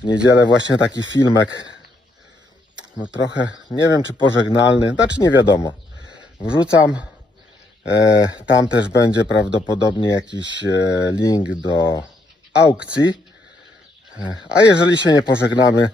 w niedzielę właśnie taki filmek. No trochę, nie wiem czy pożegnalny, znaczy nie wiadomo. Wrzucam. E, tam też będzie prawdopodobnie jakiś e, link do aukcji. E, a jeżeli się nie pożegnamy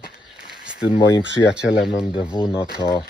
z tym moim przyjacielem MDW, no to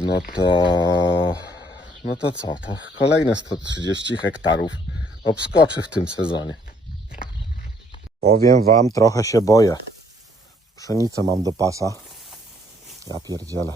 no to no to co? To kolejne 130 hektarów obskoczy w tym sezonie. Powiem wam, trochę się boję. Pszenicę mam do pasa. Ja pierdzielę.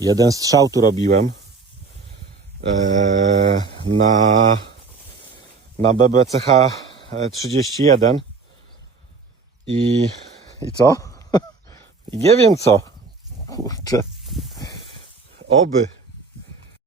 Jeden strzał tu robiłem e, na, na BBCH 31 i, i co? Nie wiem co. Kurczę. Oby.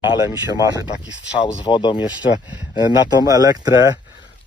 Ale mi się marzy taki strzał z wodą jeszcze e, na tą elektrę,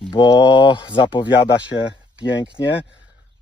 bo zapowiada się pięknie.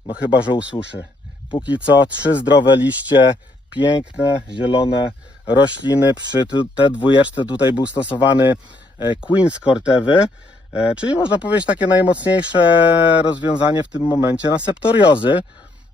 No chyba, że usłyszy. Póki co trzy zdrowe liście, piękne, zielone rośliny. Przy te dwójeczce tutaj był stosowany e, Queen's Cortewy, e, czyli można powiedzieć takie najmocniejsze rozwiązanie w tym momencie na septoriozy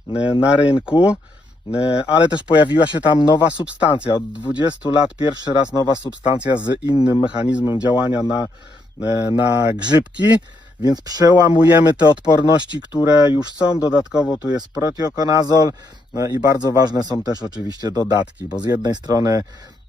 e, na rynku. Ale też pojawiła się tam nowa substancja. Od 20 lat pierwszy raz nowa substancja z innym mechanizmem działania na, na grzybki, więc przełamujemy te odporności, które już są. Dodatkowo tu jest protiokonazol e, i bardzo ważne są też oczywiście dodatki, bo z jednej strony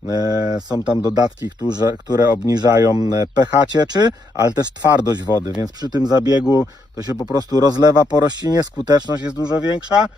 e, są tam dodatki, które, które obniżają e, pH cieczy, ale też twardość wody, więc przy tym zabiegu to się po prostu rozlewa po roślinie, skuteczność jest dużo większa.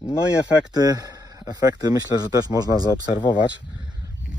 No i efekty, efekty myślę, że też można zaobserwować,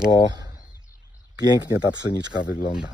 bo pięknie ta pszeniczka wygląda.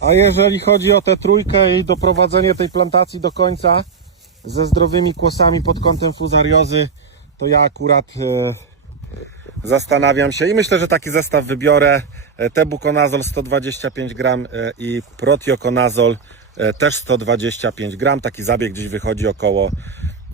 A jeżeli chodzi o tę trójkę i doprowadzenie tej plantacji do końca ze zdrowymi kłosami pod kątem fuzariozy, to ja akurat e, zastanawiam się i myślę, że taki zestaw wybiorę. E, Tebuconazol 125 gram e, i Protioconazol e, też 125 gram. Taki zabieg gdzieś wychodzi około,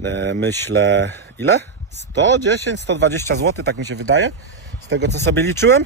e, myślę, ile? 110, 120 zł, tak mi się wydaje, z tego co sobie liczyłem.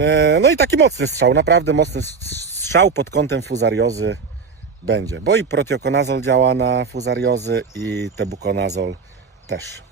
E, No i taki mocny strzał, naprawdę mocny strzał pod kątem fuzariozy będzie, bo i protiokonazol działa na fuzariozy i tebukonazol też.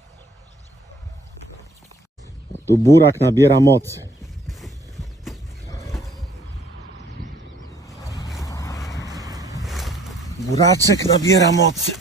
Tu burak nabiera mocy. Buraczek nabiera mocy.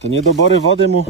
Te niedobory wody mu...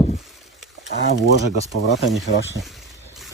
A, włożę go z powrotem, niech rośnie.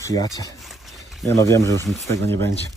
Przyjaciel. Nie no, wiem, że już nic z tego nie będzie.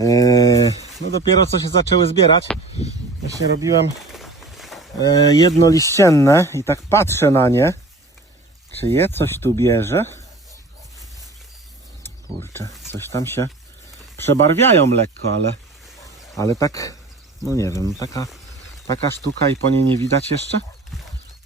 Eee, no dopiero co się zaczęły zbierać. Właśnie robiłem e, jednoliścienne i tak patrzę na nie. Czy je coś tu bierze? Kurczę, coś tam się przebarwiają lekko, ale, ale tak, no nie wiem, taka, taka sztuka i po niej nie widać jeszcze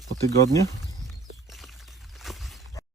po tygodniu.